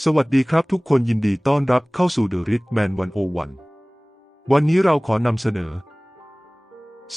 สวัสดีครับทุกคนยินดีต้อนรับเข้าสู่ The Rich Man 101 วันนี้เราขอนำเสนอ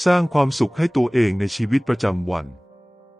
สร้างความสุขให้ตัวเองในชีวิตประจำวัน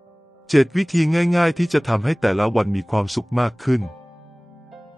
7 วิธีง่าย ๆ ที่จะทำให้แต่ละวันมีความสุขมากขึ้น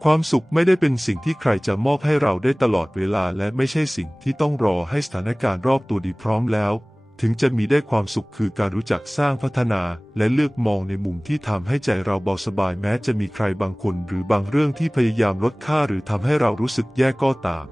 ความสุขไม่ได้เป็นสิ่งที่ใครจะมอบให้เราได้ตลอดเวลา และไม่ใช่สิ่งที่ต้องรอให้สถานการณ์รอบตัวดีพร้อมแล้ว ถึงจะมีได้ความสุขคือการรู้จักสร้างพัฒนาและเลือกมองในมุมที่ทำให้ใจเราเบาสบายแม้จะมีใครบางคนหรือบางเรื่องที่พยายามลดค่าหรือทำให้เรารู้สึกแย่ก็ตาม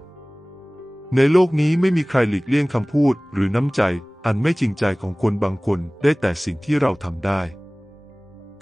ในโลกนี้ไม่มีใครหลีกเลี่ยงคำพูดหรือน้ำใจอันไม่จริงใจของคนบางคนได้แต่สิ่งที่เราทำได้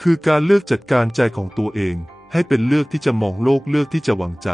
คือการเลือกจัดการใจของตัวเอง ให้เป็นเลือกที่จะมองโลกเลือกที่จะวางใจ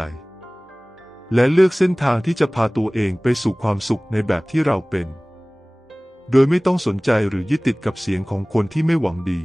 และเลือกเส้นทางที่จะพาตัวเองไปสู่ความสุขในแบบที่เราเป็น โดยไม่ต้องสนใจหรือยึดติดกับเสียงของคนที่ไม่หวังดี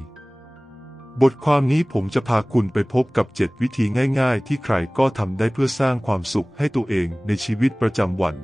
บทความนี้ผมจะพาคุณไปพบกับ 7 วิธีง่ายๆ ที่ใครก็ทำได้เพื่อสร้างความสุขให้ตัวเองในชีวิตประจำวัน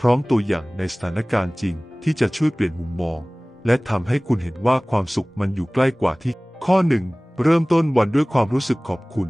พร้อมตัวอย่างในสถานการณ์จริง ที่จะช่วยเปลี่ยนมุมมอง และทำให้คุณเห็นว่าความสุขมันอยู่ใกล้กว่าที่ ข้อหนึ่งเริ่มต้นวันด้วยความรู้สึกขอบคุณ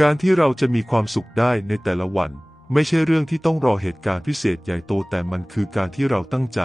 การที่เราจะมีความสุขได้ในแต่ละวัน ไม่ใช่เรื่องที่ต้องรอเหตุการณ์พิเศษใหญ่โตแต่มันคือการที่เราตั้งใจ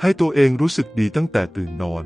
ให้ตัวเองรู้สึกดีตั้งแต่ตื่นนอน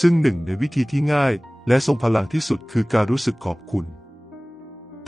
ซึ่งหนึ่งในวิธีที่ง่าย และทรงพลังที่สุดคือการรู้สึกขอบคุณ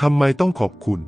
ทำไมต้องขอบคุณ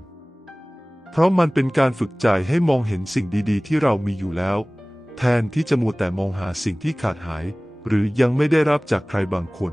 เพราะมันเป็นการฝึกใจให้มองเห็นสิ่งดีๆ ที่เรามีอยู่แล้ว แทนที่จะมัวแต่มองหาสิ่งที่ขาดหาย หรือยังไม่ได้รับจากใครบางคน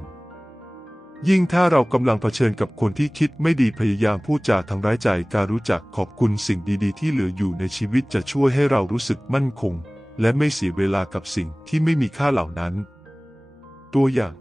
ยิ่งถ้าเรากำลังเผชิญกับคนที่คิดไม่ดีพยายามพูดจาทำร้ายใจ การรู้จักขอบคุณสิ่งดีๆ ที่เหลืออยู่ในชีวิตจะช่วยให้เรารู้สึกมั่นคง และไม่เสียเวลากับสิ่งที่ไม่มีค่าเหล่านั้น ตัวอย่าง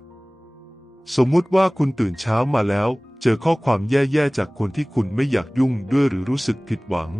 สมมุติว่าคุณตื่นเช้ามาแล้ว เจอข้อความแย่ๆจากคนที่คุณไม่อยากยุ่งด้วยหรือรู้สึกผิดหวัง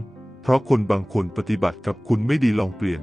เพราะคนบางคนปฏิบัติกับคุณไม่ดีลองเปลี่ยน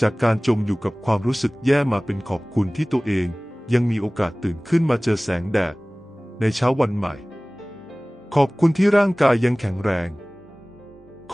จากการจมอยู่กับความรู้สึกแย่มาเป็นขอบคุณที่ตัวเอง ยังมีโอกาสตื่นขึ้นมาเจอแสงแดด ในเช้าวันใหม่ ขอบคุณที่ร่างกายยังแข็งแรง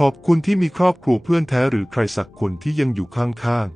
ขอบคุณที่มีครอบครัวเพื่อนแท้หรือใครสักคนที่ยังอยู่ข้าง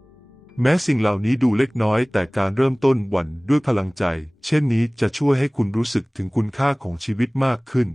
ๆ แม้สิ่งเหล่านี้ดูเล็กน้อย แต่การเริ่มต้นวันด้วยพลังใจ เช่นนี้จะช่วยให้คุณรู้สึกถึงคุณค่าของชีวิตมากขึ้น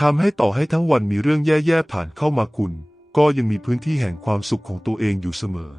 ทำให้ต่อให้ทั้งวันมีเรื่องแย่ๆผ่านเข้ามาคุณ ก็ยังมีพื้นที่แห่งความสุขของตัวเองอยู่เสมอ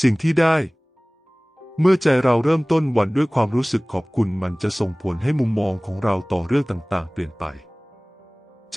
สิ่งที่ได้ เมื่อใจเราเริ่มต้นวันด้วยความรู้สึกขอบคุณมันจะส่งผลให้มุมมองของเราต่อเรื่องต่างๆ เปลี่ยนไป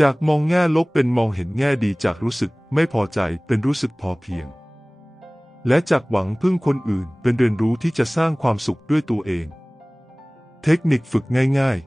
จากมองแง่ลบเป็นมองเห็นแง่ดีจากรู้สึกไม่พอใจเป็นรู้สึกพอเพียง และจากหวังพึ่งคนอื่นเป็นเรียนรู้ที่จะสร้างความสุขด้วยตัวเอง เทคนิคฝึกง่าย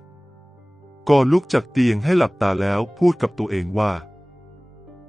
ๆ ก่อนลุกจากเตียงให้หลับตาแล้วพูดกับตัวเองว่า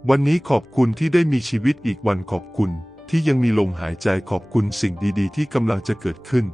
วันนี้ขอบคุณที่ได้มีชีวิตอีกวันขอบคุณที่ยังมีลมหายใจขอบคุณสิ่งดีๆ ที่กำลังจะเกิดขึ้น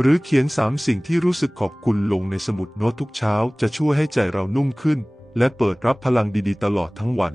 หรือเขียนสามสิ่งที่รู้สึกขอบคุณลงในสมุดโน้ตทุกเช้าจะช่วยให้ใจเรานุ่มขึ้น และเปิดรับพลังดีๆ ตลอดทั้งวัน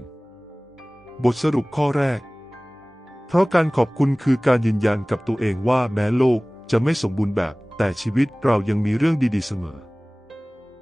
บทสรุปข้อแรก เพราะการขอบคุณคือการยืนยันกับตัวเองว่าแม้โลกจะไม่สมบูรณ์แบบ แต่ชีวิตเรายังมีเรื่องดีๆเสมอ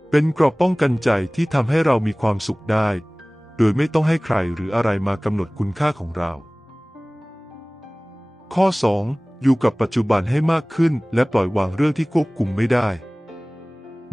เป็นกรอบป้องกันใจที่ทำให้เรามีความสุขได้ โดยไม่ต้องให้ใครหรืออะไรมากำหนดคุณค่าของเรา ข้อ 2. อยู่กับปัจจุบันให้มากขึ้น และปล่อยวางเรื่องที่ควบคุมไม่ได้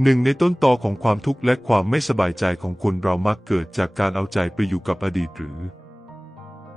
หนึ่งในต้นตอของความทุกข์และความไม่สบายใจของคนเรามักเกิดจากการเอาใจไปอยู่กับอดีตหรือ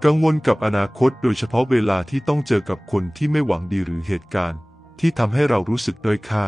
กังวลกับอนาคตโดยเฉพาะเวลาที่ต้องเจอกับคนที่ไม่หวังดีหรือเหตุการณ์ ที่ทำให้เรารู้สึกด้อยค่า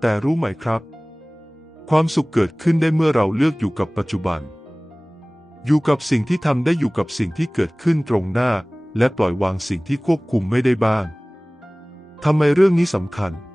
แต่รู้ไหมครับ ความสุขเกิดขึ้นได้เมื่อเราเลือกอยู่กับปัจจุบัน อยู่กับสิ่งที่ทำได้อยู่กับสิ่งที่เกิดขึ้นตรงหน้า และปล่อยวางสิ่งที่ควบคุมไม่ได้บ้างทำไมเรื่องนี้สำคัญเ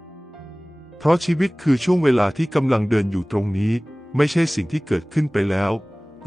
ราะชีวิตคือช่วงเวลาที่กำลังเดินอยู่ตรงนี้ ไม่ใช่สิ่งที่เกิดขึ้นไปแล้ว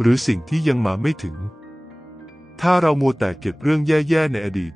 หรือสิ่งที่ยังมาไม่ถึง ถ้าเรามัวแต่เก็บเรื่องแย่ๆในอดีต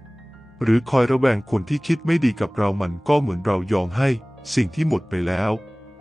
หรือคอยระแวงคนที่คิดไม่ดีกับเรามันก็เหมือนเรายอมให้ สิ่งที่หมดไปแล้ว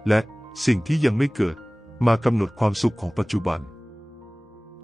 และสิ่งที่ยังไม่เกิด มากำหนดความสุขของปัจจุบัน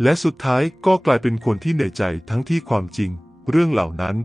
และสุดท้ายก็กลายเป็นคนที่เหนื่อยใจทั้งที่ความจริง เรื่องเหล่านั้น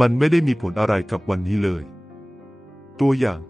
มันไม่ได้มีผลอะไรกับวันนี้เลย ตัวอย่าง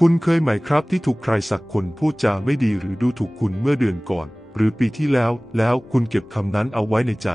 คุณเคยไหมครับที่ถูกใครสักคนพูดจาไม่ดีหรือดูถูกคุณเมื่อเดือนก่อน หรือปีที่แล้ว แล้วคุณเก็บคำนั้นเอาไว้ในใจ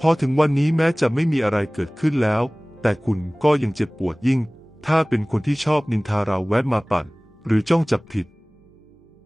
พอถึงวันนี้แม้จะไม่มีอะไรเกิดขึ้นแล้ว แต่คุณก็ยังเจ็บปวดยิ่ง ถ้าเป็นคนที่ชอบนินทาเราแวะมาปั่น หรือจ้องจับผิด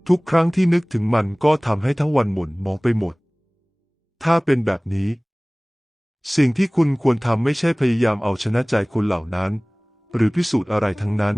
ทุกครั้งที่นึกถึงมันก็ทำให้ทั้งวันหม่นมองไปหมด ถ้าเป็นแบบนี้ สิ่งที่คุณควรทำไม่ใช่พยายามเอาชนะใจคนเหล่านั้น หรือพิสูจน์อะไรทั้งนั้น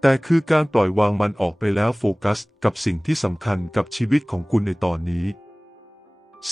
แต่คือการปล่อยวางมันออกไปแล้วโฟกัสกับสิ่งที่สำคัญกับชีวิตของคุณในตอนนี้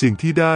สิ่งที่ได้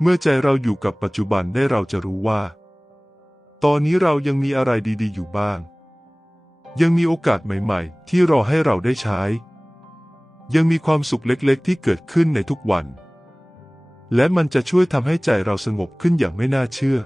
เมื่อใจเราอยู่กับปัจจุบันได้เราจะรู้ว่า ตอนนี้เรายังมีอะไรดีๆ อยู่บ้าง ยังมีโอกาสใหม่ๆ ที่รอให้เราได้ใช้ ยังมีความสุขเล็กๆ ที่เกิดขึ้นในทุกวัน และมันจะช่วยทำให้ใจเราสงบขึ้นอย่างไม่น่าเชื่อ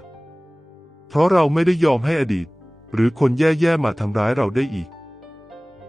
เพราะเราไม่ได้ยอมให้อดีต หรือคนแย่ๆมาทำร้ายเราได้อีก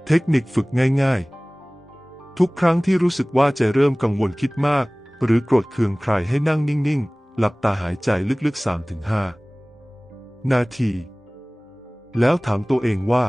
เทคนิคฝึกง่ายๆ ทุกครั้งที่รู้สึกว่าใจเริ่มกังวลคิดมาก หรือโกรธเคืองใครให้นั่งนิ่งๆ หลับตาหายใจลึกๆ 3-5 นาที แล้วถามตัวเองว่า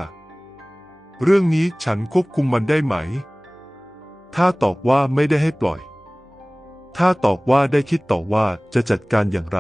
เรื่องนี้ฉันควบคุมมันได้ไหม ถ้าตอบว่าไม่ได้ให้ปล่อย ถ้าตอบว่าได้คิดต่อว่าจะจัดการอย่างไร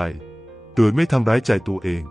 โดยไม่ทำร้ายใจตัวเอง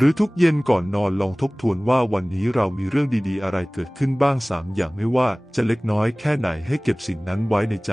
หรือทุกเย็นก่อนนอนลองทบทวนว่าวันนี้เรามีเรื่องดีๆ อะไรเกิดขึ้นบ้างสามอย่างไม่ว่าจะเล็กน้อยแค่ไหนให้เก็บสิ่งนั้นไว้ในใจ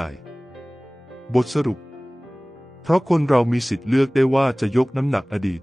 บทสรุป เพราะคนเรามีสิทธิ์เลือกได้ว่าจะยกน้ำหนักอดีต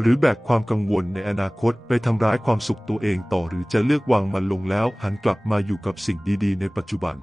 หรือแบกความกังวลในอนาคตไปทำร้ายความสุขตัวเองต่อหรือจะเลือกวางมันลงแล้วหันกลับมาอยู่กับสิ่งดีๆ ในปัจจุบัน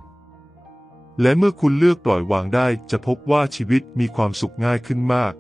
และเมื่อคุณเลือกปล่อยวางได้จะพบว่าชีวิตมีความสุขง่ายขึ้นมาก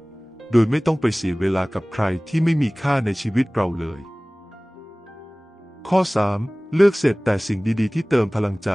โดยไม่ต้องไปเสียเวลากับใครที่ไม่มีค่าในชีวิตเราเลย ข้อ 3. เลือกเสพแต่สิ่งดีๆ ที่เติมพลังใจ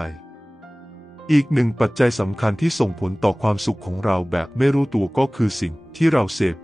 อีกหนึ่งปัจจัยสำคัญที่ส่งผลต่อความสุขของเราแบบไม่รู้ตัวก็คือสิ่งที่เราเสพ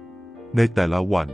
ในแต่ละวัน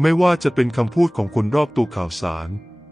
ไม่ว่าจะเป็นคำพูดของคนรอบตัวข่าวสาร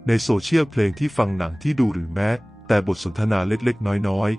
ในโซเชียลเพลงที่ฟังหนังที่ดูหรือแม้ แต่บทสนทนาเล็กๆ น้อย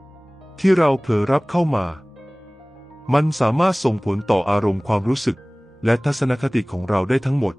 ๆ ที่เราเผลอรับเข้ามา มันสามารถส่งผลต่ออารมณ์ความรู้สึก และทัศนคติของเราได้ทั้งหมด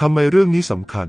ทำไมเรื่องนี้สำคัญ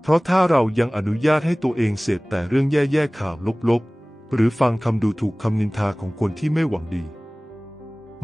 เพราะถ้าเรายังอนุญาตให้ตัวเองเสพแต่เรื่องแย่ๆข่าวลบๆ หรือฟังคำดูถูกคำนินทาของคนที่ไม่หวังดี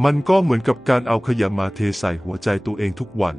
มันก็เหมือนกับการเอาขยะมาเทใส่หัวใจตัวเองทุกวัน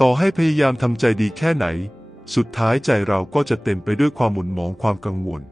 ต่อให้พยายามทำใจดีแค่ไหน สุดท้ายใจเราก็จะเต็มไปด้วยความหมุนหมองความกังวล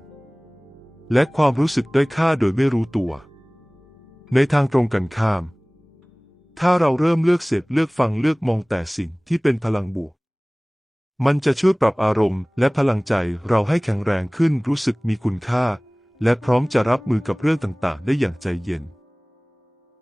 และความรู้สึกด้อยค่าโดยไม่รู้ตัว ในทางตรงกันข้าม ถ้าเราเริ่มเลือกเสพเลือกฟังเลือกมองแต่สิ่งที่เป็นพลังบวก มันจะช่วยปรับอารมณ์ และพลังใจเราให้แข็งแรงขึ้นรู้สึกมีคุณค่า และพร้อมจะรับมือกับเรื่องต่างๆ ได้อย่างใจเย็น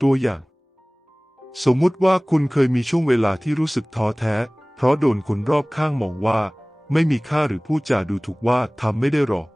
ตัวอย่าง สมมุติว่าคุณเคยมีช่วงเวลาที่รู้สึกท้อแท้ เพราะโดนคนรอบข้างมองว่า ไม่มีค่าหรือพูดจาดูถูกว่าทำไม่ได้หรอก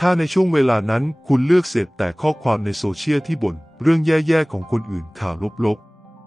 ถ้าในช่วงเวลานั้นคุณเลือกเสพแต่ข้อความในโซเชียลที่บ่นเรื่องแย่ๆของคนอื่นข่าวลบ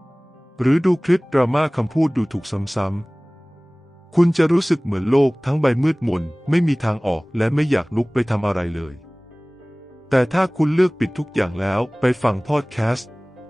ๆ หรือดูคลิปดราม่าคำพูดดูถูกซ้ำๆ คุณจะรู้สึกเหมือนโลกทั้งใบมืดมนไม่มีทางออกและไม่อยากลุกไปทำอะไรเลย แต่ถ้าคุณเลือกปิดทุกอย่างแล้วไปฟังพอดแคสต์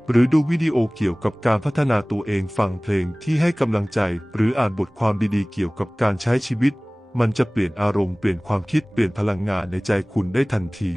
หรือดูวิดีโอเกี่ยวกับการพัฒนาตัวเองฟังเพลงที่ให้กำลังใจ หรืออ่านบทความดีๆ เกี่ยวกับการใช้ชีวิต มันจะเปลี่ยนอารมณ์เปลี่ยนความคิดเปลี่ยนพลังงานในใจคุณได้ทันที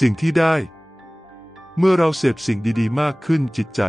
สิ่งที่ได้ เมื่อเราเสพสิ่งดีๆ มากขึ้นจิตใจ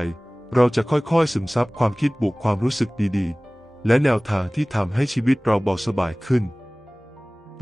เราจะค่อยๆ ซึมซับความคิดบวกความรู้สึกดีๆ และแนวทางที่ทำให้ชีวิตเราเบาสบายขึ้น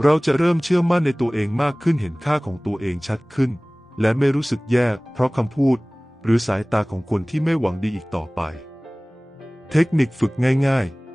เราจะเริ่มเชื่อมั่นในตัวเองมากขึ้นเห็นค่าของตัวเองชัดขึ้น และไม่รู้สึกแย่เพราะคำพูด หรือสายตาของคนที่ไม่หวังดีอีกต่อไป เทคนิคฝึกง่าย ๆ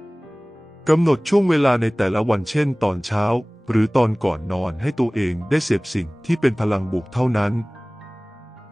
กำหนดช่วงเวลาในแต่ละวันเช่น ตอนเช้า หรือตอนก่อนนอนให้ตัวเองได้เสพสิ่งที่เป็นพลังบวกเท่านั้น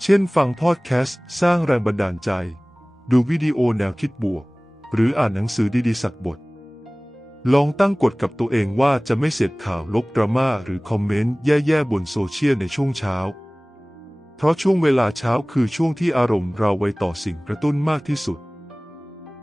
เช่น ฟังพอดแคสต์สร้างแรงบันดาลใจ ดูวิดีโอแนวคิดบวก หรืออ่านหนังสือดีๆสักบท ลองตั้งกฎกับตัวเองว่าจะไม่เสพข่าวลบดราม่าหรือคอมเมนต์แย่ๆบนโซเชียลในช่วงเช้า เพราะช่วงเวลาเช้าคือช่วงที่อารมณ์เราไวต่อสิ่งกระตุ้นมากที่สุด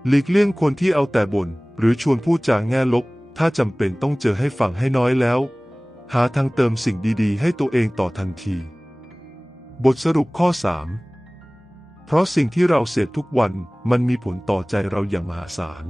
หลีกเลี่ยงคนที่เอาแต่บ่น หรือชวนพูดจาแง่ลบ ถ้าจำเป็นต้องเจอให้ฟังให้น้อยแล้ว หาทางเติมสิ่งดีๆ ให้ตัวเองต่อทันที บทสรุปข้อ 3 เพราะสิ่งที่เราเสพทุกวันมันมีผลต่อใจเราอย่างมหาศาล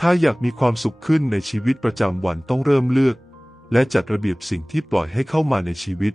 ถ้าอยากมีความสุขขึ้นในชีวิตประจำวันต้องเริ่มเลือก และจัดระเบียบสิ่งที่ปล่อยให้เข้ามาในชีวิต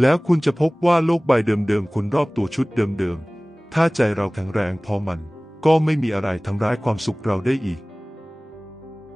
แล้วคุณจะพบว่าโลกใบเดิมๆคนรอบตัวชุดเดิมๆถ้าใจเราแข็งแรงพอมัน ก็ไม่มีอะไรทำร้ายความสุขเราได้อีก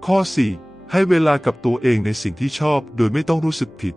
ข้อ 4 ให้เวลากับตัวเองในสิ่งที่ชอบโดยไม่ต้องรู้สึกผิด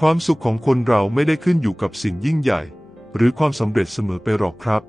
ความสุขของคนเราไม่ได้ขึ้นอยู่กับสิ่งยิ่งใหญ่ หรือความสำเร็จเสมอไปหรอกครับ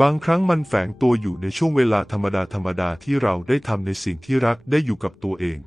บางครั้งมันแฝงตัวอยู่ในช่วงเวลาธรรมดาธรรมดาที่เราได้ทำในสิ่งที่รักได้อยู่กับตัวเอง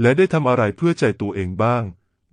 และได้ทำอะไรเพื่อใจตัวเองบ้าง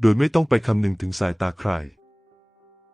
โดยไม่ต้องไปคำนึงถึงสายตาใคร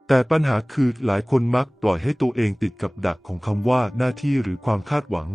แต่ปัญหาคือหลายคนมักปล่อยให้ตัวเองติดกับดักของคำว่าหน้าที่หรือความคาดหวัง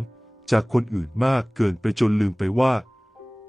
จากคนอื่นมากเกินไปจนลืมไปว่า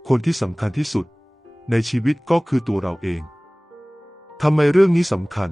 คนที่สำคัญที่สุด ในชีวิตก็คือตัวเราเองทำไมเรื่องนี้สำคัญ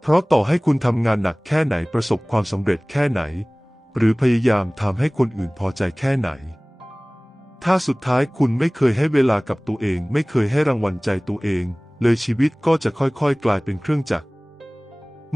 เพราะต่อให้คุณทำงานหนักแค่ไหนประสบความสำเร็จแค่ไหน หรือพยายามทำให้คนอื่นพอใจแค่ไหน ถ้าสุดท้ายคุณไม่เคยให้เวลากับตัวเอง ไม่เคยให้รางวัลใจตัวเอง เลยชีวิตก็จะค่อยๆ กลายเป็นเครื่องจักร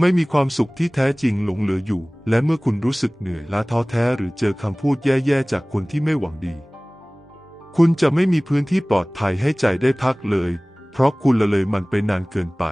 ไม่มีความสุขที่แท้จริงหลงเหลืออยู่ และเมื่อคุณรู้สึกเหนื่อยล้าท้อแท้หรือเจอคำพูดแย่ๆจากคนที่ไม่หวังดี คุณจะไม่มีพื้นที่ปลอดภัยให้ใจได้พักเลย เพราะคุณละเลยมันไปนานเกินไป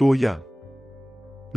ตัวอย่าง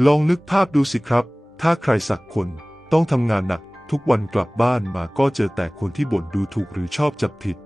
ลองนึกภาพดูสิครับ ถ้าใครสักคนต้องทำงานหนักทุกวันกลับบ้านมาก็เจอแต่คนที่บ่นดูถูกหรือชอบจับผิด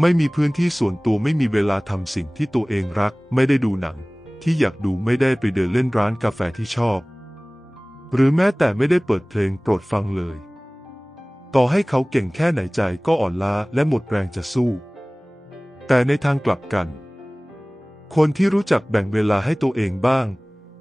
ไม่มีพื้นที่ส่วนตัวไม่มีเวลาทำสิ่งที่ตัวเองรัก ไม่ได้ดูหนัง ที่อยากดูไม่ได้ไปเดินเล่นร้านกาแฟที่ชอบ หรือแม้แต่ไม่ได้เปิดเพลงโปรดฟังเลย ต่อให้เขาเก่งแค่ไหนใจก็อ่อนล้าและหมดแรงจะสู้ แต่ในทางกลับกัน คนที่รู้จักแบ่งเวลาให้ตัวเองบ้าง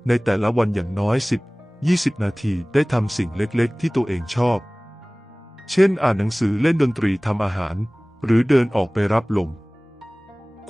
ในแต่ละวันอย่างน้อย 10 20 นาทีได้ทำสิ่งเล็กๆ ที่ตัวเองชอบ เช่น อ่านหนังสือเล่นดนตรีทำอาหาร หรือเดินออกไปรับลม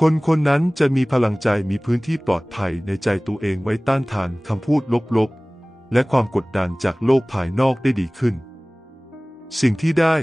คนคนนั้นจะมีพลังใจมีพื้นที่ปลอดภัยในใจตัวเองไว้ต้านทานคำพูดลบๆ และความกดดันจากโลกภายนอกได้ดีขึ้น สิ่งที่ได้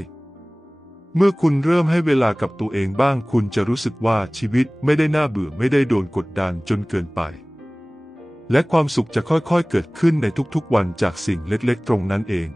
เมื่อคุณเริ่มให้เวลากับตัวเองบ้างคุณจะรู้สึกว่าชีวิตไม่ได้น่าเบื่อไม่ได้โดนกดดันจนเกินไป และความสุขจะค่อยๆเกิดขึ้นในทุกๆวันจากสิ่งเล็กๆ ตรงนั้นเอง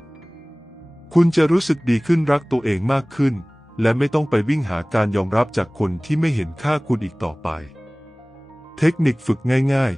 คุณจะรู้สึกดีขึ้นรักตัวเองมากขึ้น และไม่ต้องไปวิ่งหาการยอมรับจากคนที่ไม่เห็นค่าคุณอีกต่อไป เทคนิคฝึกง่าย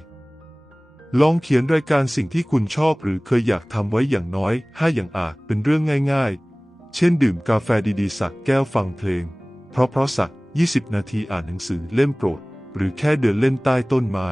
ๆ ลองเขียนรายการสิ่งที่คุณชอบหรือเคยอยากทำไว้อย่างน้อยห้าอย่างอาจเป็นเรื่องง่ายๆ เช่นดื่มกาแฟดีๆ สักแก้วฟังเพลง เพราะเพราะสัก 20 นาทีอ่านหนังสือเล่มโปรด หรือแค่เดินเล่นใต้ต้นไม้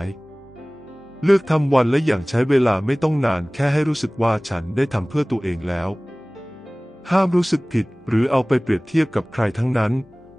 เลือกทำวันและอย่างใช้เวลาไม่ต้องนานแค่ให้รู้สึกว่าฉันได้ทำเพื่อตัวเองแล้ว ห้ามรู้สึกผิดหรือเอาไปเปรียบเทียบกับใครทั้งนั้น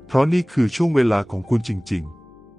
เพราะนี่คือช่วงเวลาของคุณจริง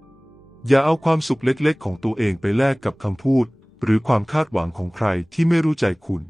ๆ อย่าเอาความสุขเล็กๆ ของตัวเองไปแลกกับคำพูด หรือความคาดหวังของใครที่ไม่รู้ใจคุณ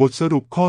บทสรุปข้อ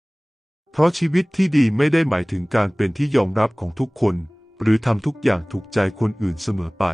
4 เพราะชีวิตที่ดีไม่ได้หมายถึงการเป็นที่ยอมรับของทุกคน หรือทำทุกอย่างถูกใจคนอื่นเสมอไป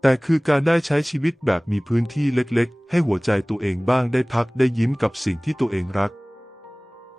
แต่คือการได้ใช้ชีวิตแบบมีพื้นที่เล็กๆ ให้หัวใจตัวเองบ้างได้พักได้ยิ้มกับสิ่งที่ตัวเองรัก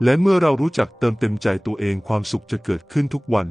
และเมื่อเรารู้จักเติมเต็มใจตัวเองความสุขจะเกิดขึ้นทุกวัน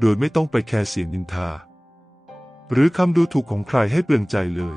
โดยไม่ต้องไปแคร์เสียงนินทา หรือคำดูถูกของใครให้เปลืองใจเลย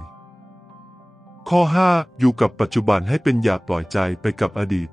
ข้อ 5 อยู่กับปัจจุบันให้เป็นอย่าปล่อยใจไปกับอดีต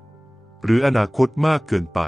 หรืออนาคตมากเกินไป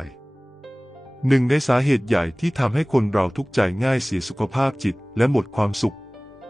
หนึ่งในสาเหตุใหญ่ที่ทำให้คนเราทุกข์ใจง่ายเสียสุขภาพจิตและหมดความสุข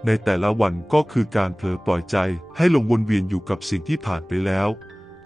ในแต่ละวันก็คือการเผลอปล่อยใจให้ลงวนเวียนอยู่กับสิ่งที่ผ่านไปแล้ว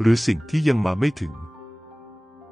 หรือสิ่งที่ยังมาไม่ถึง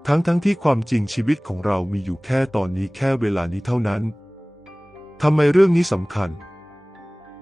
ทั้งทั้งที่ความจริงชีวิตของเรามีอยู่แค่ตอนนี้แค่เวลานี้เท่านั้น ทำไมเรื่องนี้สำคัญ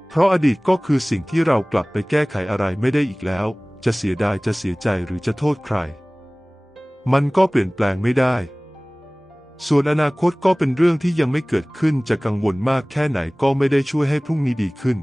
เพราะอดีตก็คือสิ่งที่เรากลับไปแก้ไขอะไรไม่ได้อีกแล้ว จะเสียดายจะเสียใจหรือจะโทษใคร มันก็เปลี่ยนแปลงไม่ได้ ส่วนอนาคตก็เป็นเรื่องที่ยังไม่เกิดขึ้นจะกังวลมากแค่ไหนก็ไม่ได้ช่วยให้พรุ่งนี้ดีขึ้น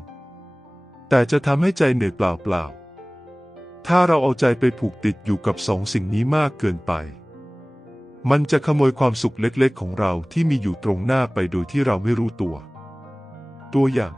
แต่จะทำให้ใจเหนื่อยเปล่าๆถ้าเราเอาใจไปผูกติดอยู่กับสองสิ่งนี้มากเกินไป มันจะขโมยความสุขเล็กๆ ของเราที่มีอยู่ตรงหน้าไปโดยที่เราไม่รู้ตัว ตัวอย่าง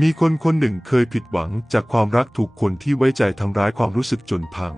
มีคนคนหนึ่งเคยผิดหวังจากความรักถูกคนที่ไว้ใจทำร้ายความรู้สึกจนพัง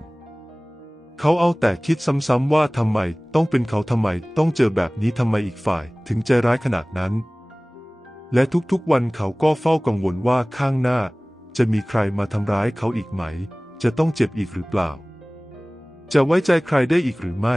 เขาเอาแต่คิดซ้ำๆว่าทำไมต้องเป็นเขาทำไมต้องเจอแบบนี้ทำไมอีกฝ่ายถึงใจร้ายขนาดนั้น และทุกๆวันเขาก็เฝ้ากังวลว่าข้างหน้า จะมีใครมาทำร้ายเขาอีกไหม จะต้องเจ็บอีกหรือเปล่า จะไว้ใจใครได้อีกหรือไม่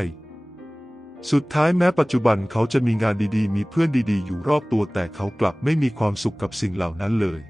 สุดท้ายแม้ปัจจุบันเขาจะมีงานดีๆ มีเพื่อนดีๆ อยู่รอบตัวแต่เขากลับไม่มีความสุขกับสิ่งเหล่านั้นเลย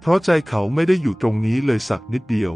เพราะใจเขาไม่ได้อยู่ตรงนี้เลยสักนิดเดียว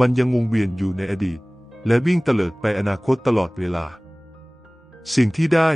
มันยังวงเวียนอยู่ในอดีต และวิ่งเตลิดไปอนาคตตลอดเวลา สิ่งที่ได้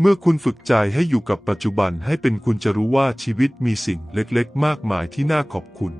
เมื่อคุณฝึกใจให้อยู่กับปัจจุบันให้เป็นคุณจะรู้ว่าชีวิตมีสิ่งเล็กๆ มากมายที่น่าขอบคุณ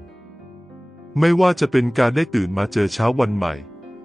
ไม่ว่าจะเป็นการได้ตื่นมาเจอเช้าวันใหม่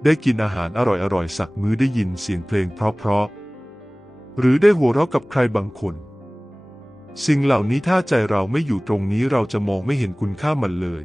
ได้กินอาหารอร่อยๆสักมื้อได้ยินเสียงเพลงเพราะๆหรือได้หัวเราะกับใครบางคน สิ่งเหล่านี้ถ้าใจเราไม่อยู่ตรงนี้เราจะมองไม่เห็นคุณค่ามันเลย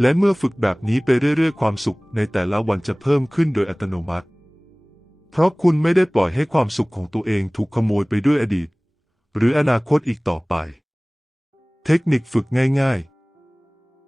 และเมื่อฝึกแบบนี้ไปเรื่อยๆ ความสุขในแต่ละวันจะเพิ่มขึ้นโดยอัตโนมัติ เพราะคุณไม่ได้ปล่อยให้ความสุขของตัวเองถูกขโมยไปด้วยอดีต หรืออนาคตอีกต่อไป เทคนิคฝึกง่าย ๆ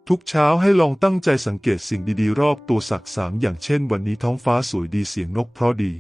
ทุกเช้าให้ลองตั้งใจสังเกตสิ่งดีๆ รอบตัวสักสามอย่างเช่น วันนี้ท้องฟ้าสวยดีเสียงนกเพราะดี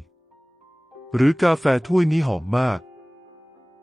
หรือกาแฟถ้วยนี้หอมมาก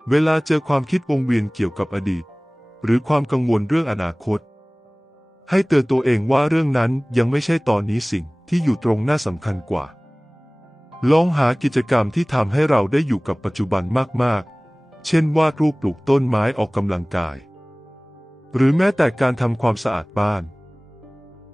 เวลาเจอความคิดวงเวียนเกี่ยวกับอดีต หรือความกังวลเรื่องอนาคต ให้เตือนตัวเองว่าเรื่องนั้นยังไม่ใช่ตอนนี้สิ่งที่อยู่ตรงหน้าสำคัญกว่า ลองหากิจกรรมที่ทำให้เราได้อยู่กับปัจจุบันมากๆ เช่นวาดรูปปลูกต้นไม้ออกกำลังกาย หรือแม้แต่การทำความสะอาดบ้าน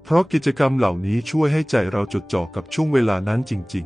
เพราะกิจกรรมเหล่านี้ช่วยให้ใจเราจดจ่อกับช่วงเวลานั้นจริง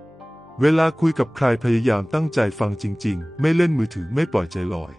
ๆ เวลาคุยกับใครพยายามตั้งใจฟังจริง ๆ ไม่เล่นมือถือไม่ปล่อยใจลอย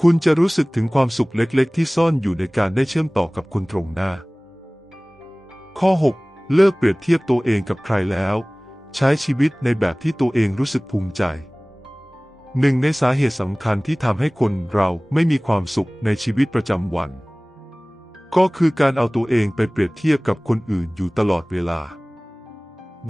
คุณจะรู้สึกถึงความสุขเล็กๆ ที่ซ่อนอยู่ในการได้เชื่อมต่อกับคนตรงหน้า ข้อ 6 เลิกเปรียบเทียบตัวเองกับใครแล้ว ใช้ชีวิตในแบบที่ตัวเองรู้สึกภูมิใจ หนึ่งในสาเหตุสำคัญที่ทำให้คนเราไม่มีความสุขในชีวิตประจำวัน ก็คือการเอาตัวเองไปเปรียบเทียบกับคนอื่นอยู่ตลอดเวลา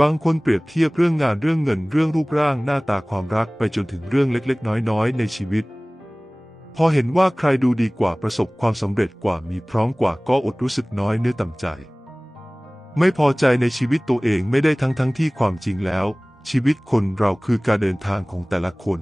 บางคนเปรียบเทียบเรื่องงานเรื่องเงินเรื่องรูปร่างหน้าตาความรักไปจนถึงเรื่องเล็กๆ น้อยๆ ในชีวิต พอเห็นว่าใครดูดีกว่าประสบความสำเร็จกว่ามีพร้อมกว่าก็อดรู้สึกน้อยเนื้อต่ำใจ ไม่พอใจในชีวิตตัวเองไม่ได้ทั้งทั้งที่ความจริงแล้ว ชีวิตคนเราคือการเดินทางของแต่ละคน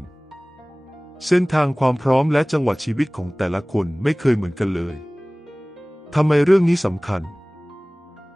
เส้นทางความพร้อมและจังหวะชีวิตของแต่ละคนไม่เคยเหมือนกันเลยทำไมเรื่องนี้สำคัญ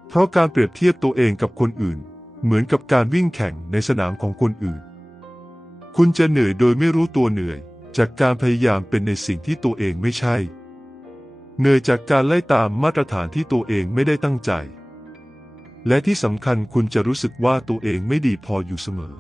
เพราะการเปรียบเทียบตัวเองกับคนอื่น เหมือนกับการวิ่งแข่งในสนามของคนอื่น คุณจะเหนื่อยโดยไม่รู้ตัวเหนื่อย จากการพยายามเป็นในสิ่งที่ตัวเองไม่ใช่ เหนื่อยจากการไล่ตามมาตรฐานที่ตัวเองไม่ได้ตั้งใจ และที่สำคัญคุณจะรู้สึกว่าตัวเองไม่ดีพออยู่เสมอ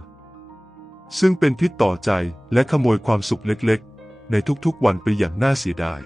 ซึ่งเป็นพิษต่อใจและขโมยความสุขเล็กๆ ในทุกๆวันไปอย่างน่าเสียดาย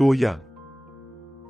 ตัวอย่าง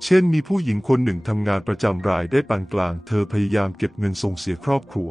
เช่นมีผู้หญิงคนหนึ่งทำงานประจำรายได้ปานกลาง เธอพยายามเก็บเงินส่งเสียครอบครัว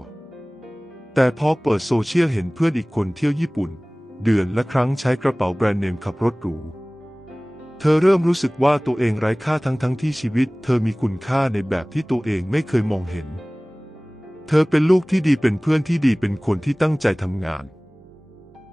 แต่พอเปิดโซเชียลเห็นเพื่อนอีกคนเที่ยวญี่ปุ่น เดือนละครั้งใช้กระเป๋าแบรนด์เนมขับรถหรูเธอเริ่มรู้สึกว่าตัวเองไร้ค่าทั้งทั้งที่ชีวิต เธอมีคุณค่าในแบบที่ตัวเองไม่เคยมองเห็น ธอเป็นลูกที่ดีเป็นเพื่อนที่ดีเป็นคนที่ตั้งใจทำงาน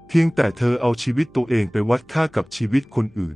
เพียงแต่เธอเอาชีวิตตัวเองไปวัดค่ากับชีวิตคนอื่น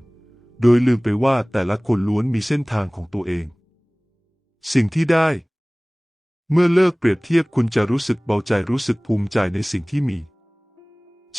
โดยลืมไปว่าแต่ละคนล้วนมีเส้นทางของตัวเอง สิ่งที่ได้ เมื่อเลิกเปรียบเทียบคุณจะรู้สึกเบาใจรู้สึกภูมิใจในสิ่งที่มี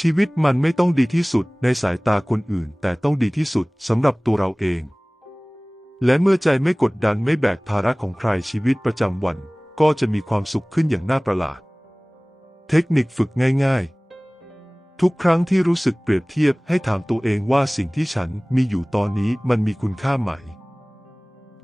ชีวิตมันไม่ต้องดีที่สุดในสายตาคนอื่น แต่ต้องดีที่สุดสำหรับตัวเราเอง และเมื่อใจไม่กดดันไม่แบกภาระของใครชีวิตประจำวัน ก็จะมีความสุขขึ้นอย่างน่าประหลาด เทคนิคฝึกง่าย ๆ ทุกครั้งที่รู้สึกเปรียบเทียบให้ถามตัวเองว่าสิ่งที่ฉันมีอยู่ตอนนี้มันมีคุณค่าไหม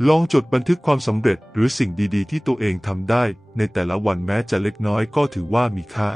ลองจดบันทึกความสำเร็จหรือสิ่งดีๆ ที่ตัวเองทำได้ ในแต่ละวันแม้จะเล็กน้อยก็ถือว่ามีค่า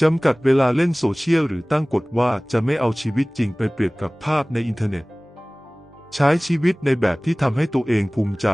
จำกัดเวลาเล่นโซเชียลหรือตั้งกฎว่าจะไม่เอาชีวิตจริงไปเปรียบกับภาพในอินเทอร์เน็ต ใช้ชีวิตในแบบที่ทำให้ตัวเองภูมิใจ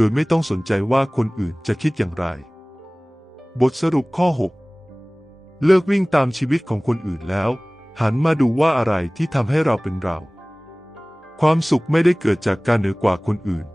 ดยไม่ต้องสนใจว่าคนอื่นจะคิดอย่างไร บทสรุปข้อ 6 เลิกวิ่งตามชีวิตของคนอื่นแล้ว หันมาดูว่าอะไรที่ทำให้เราเป็นเรา ความสุขไม่ได้เกิดจากการเหนือกว่าคนอื่น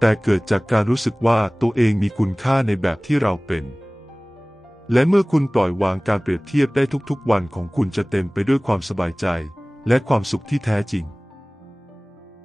แต่เกิดจากการรู้สึกว่าตัวเองมีคุณค่าในแบบที่เราเป็น และเมื่อคุณปล่อยวางการเปรียบเทียบได้ทุกๆ วันของคุณจะเต็มไปด้วยความสบายใจ และความสุขที่แท้จริง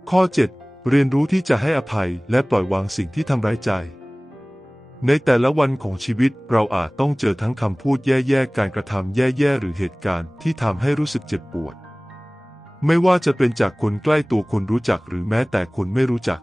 ข้อ 7 เรียนรู้ที่จะให้อภัยและปล่อยวางสิ่งที่ทำร้ายใจ ในแต่ละวันของชีวิตเราอาจต้องเจอทั้งคำพูดแย่ๆ การกระทำแย่ๆ หรือเหตุการณ์ที่ทำให้รู้สึกเจ็บปวด ไม่ว่าจะเป็นจากคนใกล้ตัวคนรู้จักหรือแม้แต่คนไม่รู้จัก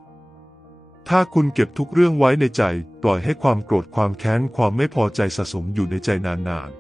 ถ้าคุณเก็บทุกเรื่องไว้ในใจ ปล่อยให้ความโกรธความแค้นความไม่พอใจสะสมอยู่ในใจนาน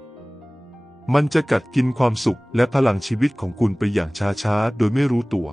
ๆมันจะกัดกินความสุขและพลังชีวิตของคุณไปอย่างช้าๆ โดยไม่รู้ตัว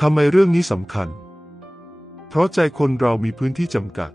ทำไมเรื่องนี้สำคัญ เพราะใจคนเรามีพื้นที่จำกัด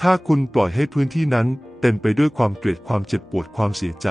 ถ้าคุณปล่อยให้พื้นที่นั้นเต็มไปด้วยความเกลียดความเจ็บปวดความเสียใจ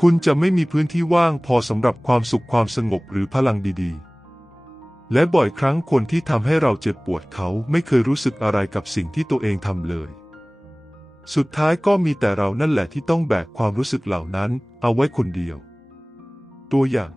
คุณจะไม่มีพื้นที่ว่างพอสำหรับความสุขความสงบหรือพลังดีๆ และบ่อยครั้งคนที่ทำให้เราเจ็บปวดเขาไม่เคยรู้สึกอะไรกับสิ่งที่ตัวเองทำเลย สุดท้ายก็มีแต่เรานั่นแหละที่ต้องแบกความรู้สึกเหล่านั้นเอาไว้คนเดียว ตัวอย่าง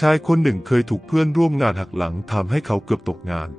ชายคนหนึ่งเคยถูกเพื่อนร่วมงานหักหลังทำให้เขาเกือบตกงาน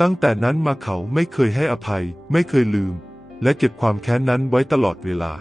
ตั้งแต่นั้นมาเขาไม่เคยให้อภัย ไม่เคยลืม และเก็บความแค้นนั้นไว้ตลอดเวลา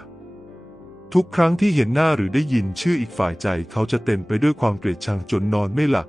ทุกครั้งที่เห็นหน้าหรือได้ยินชื่ออีกฝ่ายใจเขาจะเต็มไปด้วยความเกลียดชังจนนอนไม่หลับ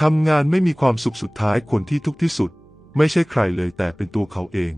ทำงานไม่มีความสุขสุดท้ายคนที่ทุกข์ที่สุด ไม่ใช่ใครเลยแต่เป็นตัวเขาเอง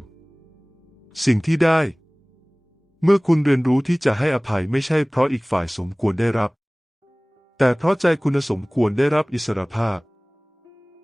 สิ่งที่ได้ เมื่อคุณเรียนรู้ที่จะให้อภัยไม่ใช่เพราะอีกฝ่ายสมควรได้รับ แต่เพราะใจคุณสมควรได้รับอิสรภาพ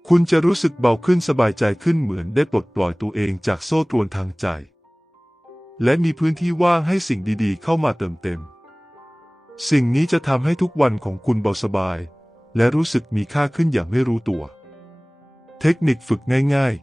คุณจะรู้สึกเบาขึ้นสบายใจขึ้นเหมือนได้ปลดปล่อยตัวเองจากโซ่ตรวนทางใจ และมีพื้นที่ว่างให้สิ่งดีๆ เข้ามาเติมเต็ม สิ่งนี้จะทำให้ทุกวันของคุณเบาสบาย และรู้สึกมีค่าขึ้นอย่างไม่รู้ตัว เทคนิคฝึกง่าย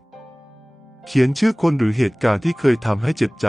ๆ เขียนชื่อคนหรือเหตุการณ์ที่เคยทำให้เจ็บใจ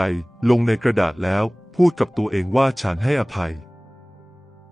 ลงในกระดาษแล้วพูดกับตัวเองว่าฉันให้อภัย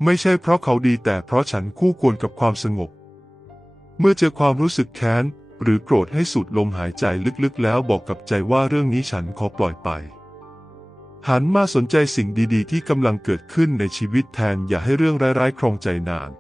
ไม่ใช่เพราะเขาดีแต่เพราะฉันคู่ควรกับความสงบ เมื่อเจอความรู้สึกแค้น หรือโกรธให้สูดลมหายใจลึกๆ แล้วบอกกับใจว่าเรื่องนี้ฉันขอปล่อยไป หันมาสนใจสิ่งดีๆ ที่กำลังเกิดขึ้นในชีวิตแทนอย่าให้เรื่องร้ายๆครองใจนาน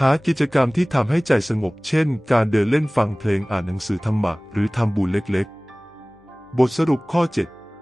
หากิจกรรมที่ทำให้ใจสงบ เช่น การเดินเล่นฟังเพลงอ่านหนังสือธรรมะหรือทำบุญเล็กๆ บทสรุปข้อ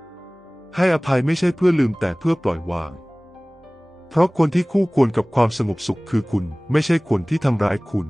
7 ให้อภัยไม่ใช่เพื่อลืมแต่เพื่อปล่อยวาง เพราะคนที่คู่ควรกับความสงบสุขคือคุณไม่ใช่คนที่ทำร้ายคุณ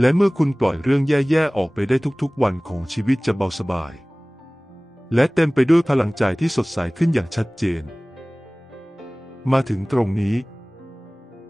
และเมื่อคุณปล่อยเรื่องแย่ๆออกไปได้ทุกๆ วันของชีวิตจะเบาสบาย และเต็มไปด้วยพลังใจที่สดใสขึ้นอย่างชัดเจน มาถึงตรงนี้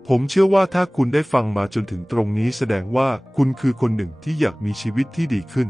ผมเชื่อว่าถ้าคุณได้ฟังมาจนถึงตรงนี้แสดงว่าคุณคือคนหนึ่งที่อยากมีชีวิตที่ดีขึ้น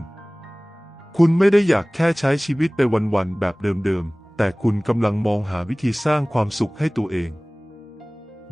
คุณไม่ได้อยากแค่ใช้ชีวิตไปวันๆแบบเดิมๆแต่คุณกำลังมองหาวิธีสร้างความสุขให้ตัวเอง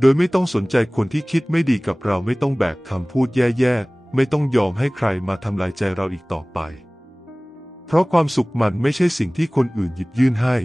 โดยไม่ต้องสนใจคนที่คิดไม่ดีกับเราไม่ต้องแบกคำพูดแย่ๆ ไม่ต้องยอมให้ใครมาทำลายใจเราอีกต่อไป เพราะความสุขมันไม่ใช่สิ่งที่คนอื่นหยิบยื่นให้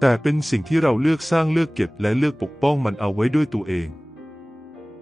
แต่เป็นสิ่งที่เราเลือกสร้างเลือกเก็บและเลือกปกป้องมันเอาไว้ด้วยตัวเอง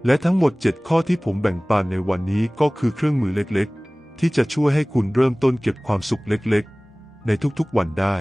และทั้งหมด 7 ข้อที่ผมแบ่งปันในวันนี้ก็คือเครื่องมือเล็กๆ ที่จะช่วยให้คุณเริ่มต้นเก็บความสุขเล็กๆ ในทุกๆวันได้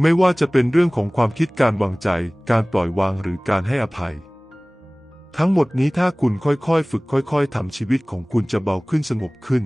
ไม่ว่าจะเป็นเรื่องของความคิดการวางใจ การปล่อยวางหรือการให้อภัย ทั้งหมดนี้ถ้าคุณค่อยๆ ฝึกค่อยๆทำชีวิตของคุณจะเบาขึ้นสงบขึ้น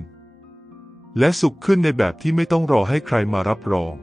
และสุขขึ้นในแบบที่ไม่ต้องรอให้ใครมารับรอง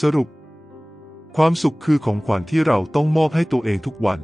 สรุป ความสุขคือของขวัญที่เราต้องมอบให้ตัวเองทุกวัน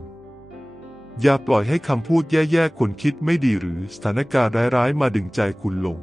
อย่าปล่อยให้คำพูดแย่ๆคนคิดไม่ดีหรือสถานการณ์ร้ายๆ มาดึงใจคุณลง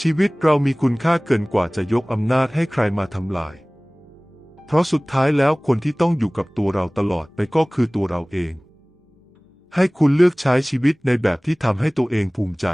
ชีวิตเรามีคุณค่าเกินกว่าจะยกอำนาจให้ใครมาทำลาย เพราะสุดท้ายแล้วคนที่ต้องอยู่กับตัวเราตลอดไปก็คือตัวเราเอง ให้คุณเลือกใช้ชีวิตในแบบที่ทำให้ตัวเองภูมิใจ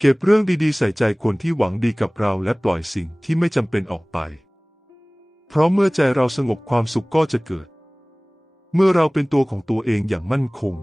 เก็บเรื่องดีๆ ใส่ใจคนที่หวังดีกับเราและปล่อยสิ่งที่ไม่จำเป็นออกไป เพราะเมื่อใจเราสงบความสุขก็จะเกิด เมื่อเราเป็นตัวของตัวเองอย่างมั่นคง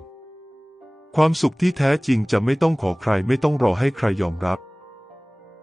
ความสุขที่แท้จริงจะไม่ต้องขอใครไม่ต้องรอให้ใครยอมรับ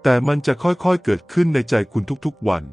แต่มันจะค่อยๆเกิดขึ้นในใจคุณทุกๆวัน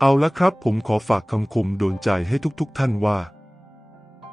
เอาละครับผมขอฝากคำคมโดนใจให้ทุกๆท่านว่า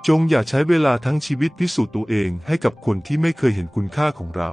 จงอย่าใช้เวลาทั้งชีวิตพิสูจน์ตัวเองให้กับคนที่ไม่เคยเห็นคุณค่าของเรา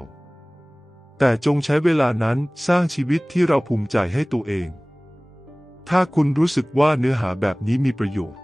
แต่จงใช้เวลานั้นสร้างชีวิตที่เราภูมิใจให้ตัวเอง ถ้าคุณรู้สึกว่าเนื้อหาแบบนี้มีประโยชน์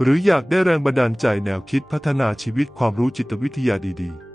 หรืออยากได้แรงบันดาลใจแนวคิดพัฒนาชีวิตความรู้จิตวิทยาดี ๆ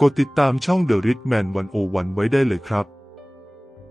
กดติดตามช่อง The Rich Man 101 ไว้ได้เลยครับ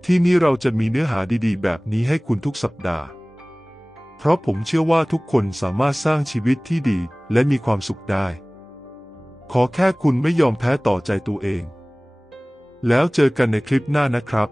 ที่นี่เราจะมีเนื้อหาดีๆ แบบนี้ให้คุณทุกสัปดาห์ เพราะผมเชื่อว่าทุกคนสามารถสร้างชีวิตที่ดีและมีความสุขได้ ขอแค่คุณไม่ยอมแพ้ต่อใจตัวเอง แล้วเจอกันในคลิปหน้านะครับ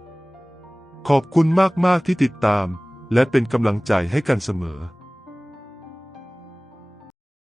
ขอบคุณมากๆที่ติดตาม และเป็นกำลังใจให้กันเสมอ